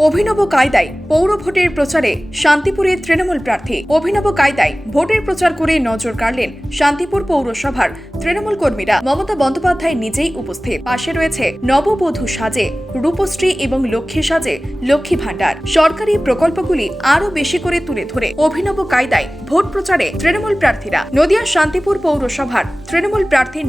অভিনব কায়দায় পৌর ভোটের প্রচারে শান্তিপুরের তৃণমূল প্রার্থী অভিনব কায়দায় ভোটের প্রচার করে নজর কাড়লেন শান্তিপুর পৌরসভার তৃণমূল কর্মীরা। মমতা বন্দ্যোপাধ্যায় নিজেই উপস্থিত। পাশে রয়েছে নববধূ সাজে, রূপশ্রী এবং লক্ষ্মী সাজে লক্ষ্মী ভাণ্ডার। সরকারি প্রকল্পগুলি আরও বেশি করে তুলে ধরে অভিনব কায়দায় ভোট প্রচারে তৃণমূল প্রার্থীরা। নদিয়ার শান্তিপুর পৌরসভার তৃণমূল প্রার্থীর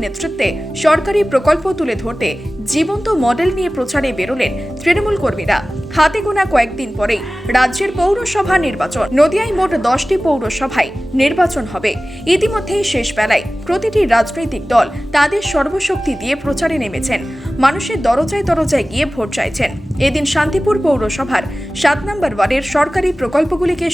নেতৃত্বে সরকারি প্রকল্প তুলে ধরতে জীবন্ত মডেল নিয়ে প্রচারে বেরোলেন তৃণমূল কর্মীরা। হাতে গোনা কয়েকদিন পরেই রাজ্যের পৌরসভা নির্বাচন। নদিয়ায় মোট দশটি পৌরসভায় নির্বাচন হবে। ইতিমধ্যেই শেষ বেলায় প্রতিটি রাজনৈতিক দল তাদের সর্বশক্তি দিয়ে প্রচারে নেমেছেন। মানুষের দরজায় দরজায় গিয়ে ভোট চাইছেন। এদিন শান্তিপুর পৌরসভার সাত নম্বর ওয়ার্ডের সরকারি প্রকল্পগুলিকে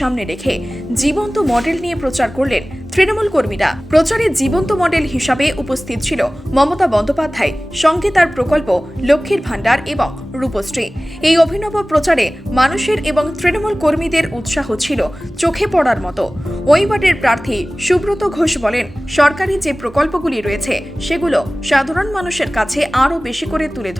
সামনে রেখে জীবন্ত মডেল নিয়ে প্রচার করলেন তৃণমূল কর্মীরা প্রচারে জীবন্ত মডেল হিসাবে উপস্থিত ছিল মমতা বন্দ্যোপাধ্যায় সঙ্গে তার প্রকল্প লক্ষ্মীর ভাণ্ডার এবং রূপশ্রী। এই অভিনব প্রচারে মানুষের এবং তৃণমূল কর্মীদের উৎসাহ ছিল চোখে পড়ার মতো। ওই ওয়ার্ডের প্রার্থী সুব্রত ঘোষ বলেন সরকারি যে প্রকল্পগুলি রয়েছে সেগুলো সাধারণ মানুষের কাছে আরও বেশি করে তুলে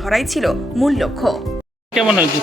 ধরাই ছিল মূল লক্ষ্য। কেমন হয়েছে?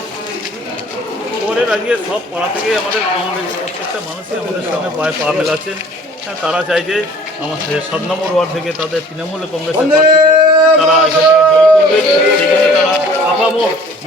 আজকে সব পাড়া থেকে আমাদের প্রত্যেকটা মানুষই আমাদের সঙ্গে পায়ে পা মেলাচ্ছেন। তারা চাই যে আমাদের সাত নম্বর ওয়ার্ড থেকে তাদের তৃণমূল কংগ্রেসের তারা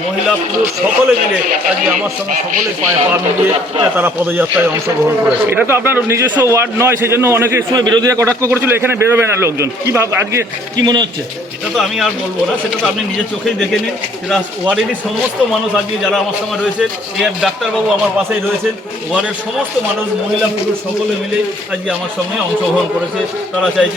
মহিলা পুরুষ সকলে মিলে আজকে আমার সঙ্গে সকলে পায়ে পা মিলিয়ে তারা পদযাত্রায় অংশগ্রহণ করেছে। এটা তো আপনার নিজস্ব ওয়ার্ড নয় সেই জন্য অনেকের সময় বিরোধীরা কটাক্ষ করেছিল এখানে বেরোবে না লোকজন। কি ভাব আজকে কি মনে হচ্ছে? এটা তো আমি আর বলব না সেটা তো আপনি নিজের চোখেই দেখে নিন। সেটা ওয়ার্ডেরই সমস্ত মানুষ আজকে যারা আমার সঙ্গে রয়েছে এর ডাক্তারবাবু আমার পাশেই রয়েছেন ওয়ার্ডের সমস্ত মানুষ মহিলা পুরুষ সকলে মিলে আজকে আমার সঙ্গে অংশগ্রহণ করেছে। তারা চাইছে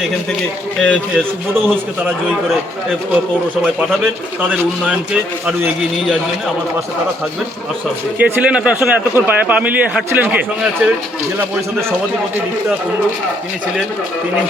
এখান থেকে সুব্রত ঘোষকে তারা জয়ী করে পৌরসভায় পাঠাবেন তাদের উন্নয়নকে আরও এগিয়ে নিয়ে যাওয়ার জন্য আমার পাশে তারা থাকবেন আশ্বাস কে ছিলেন আপনার সঙ্গে এতক্ষণ পায়ে পা মিলিয়ে হাঁটছিলেন কে? সঙ্গে আছে জেলা পরিষদের সভাধিপতি দীপ্তা কুণ্ডু। তিনি ছিলেন তিনি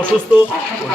অসুস্থ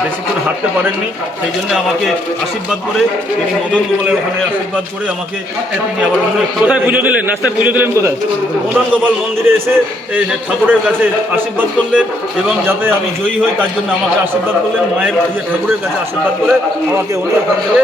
বেশিক্ষণ হাঁটতে পারেননি। সেই জন্য আমাকে আশীর্বাদ করে তিনি মদন গোপালের ওখানে আশীর্বাদ করে আমাকে তিনি আবার কোথায় পুজো দিলেন? রাস্তায় পুজো দিলেন কোথায়? মদন গোপাল মন্দিরে এসে এই ঠাকুরের কাছে আশীর্বাদ করলেন এবং যাতে আমি জয়ী হই তার জন্য আমাকে আশীর্বাদ করলেন। মায়ের ঠাকুরের কাছে আশীর্বাদ করে আমাকে উনি ওখান থেকে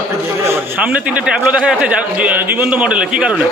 একটা জায়গায় আবার সামনে তিনটে ট্যাবলো দেখা যাচ্ছে জীবন্ত মডেলে, কি কারণে?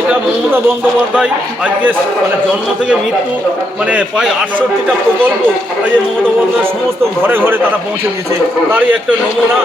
এটা মমতা বন্দ্যোপাধ্যায় আজকে মানে জন্ম থেকে মৃত্যু মানে প্রায় আটষট্টিটা প্রকল্প আজকে মমতা বন্দ্যোপাধ্যায় সমস্ত ঘরে ঘরে তারা পৌঁছে দিয়েছে তারই একটা নমুনা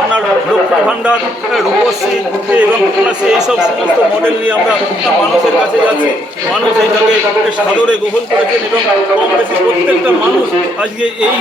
আপনার লক্ষ্মী ভাণ্ডার রূপশ্রী এবং কন্যাশ্রী এইসব সমস্ত মডেল নিয়ে আমরা মানুষের কাছে যাচ্ছি। মানুষ এইটাকে সাদরে গ্রহণ করেছেন এবং কম বেশি প্রত্যেকটা মানুষ আজকে এই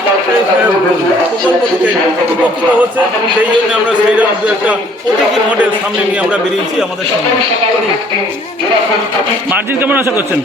প্রকল্প থেকে উপকৃত হচ্ছে। সেই জন্য আমরা সেই একটা প্রতীকী মডেল সামনে নিয়ে আমরা বেরিয়েছি আমাদের সামনে। মার্জিন কেমন আশা করছেন?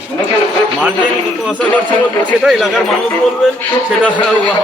মার্জিন আশা করছি সেটা এলাকার মানুষ বলবেন সেটা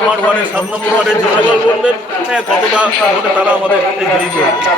আমার ওয়ার্ডের সাত নম্বর ওয়ার্ডের জনগণ বললেন হ্যাঁ কতটা ভোটে তারা আমাদের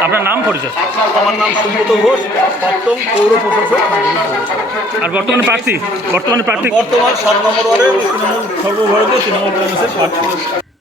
আপনার নাম পরিচয়? আমার নাম সুব্রত ঘোষ প্রাক্তন পৌর প্রশাসক। আর বর্তমানে প্রার্থী? বর্তমানে প্রার্থী? বর্তমান সাত নম্বর ওয়ার্ডের তৃণমূল সর্বভারতীয় তৃণমূল কংগ্রেসের প্রার্থী।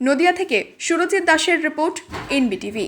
নদিয়া থেকে সুরজিৎ দাসের রিপোর্ট এনবিটিভি।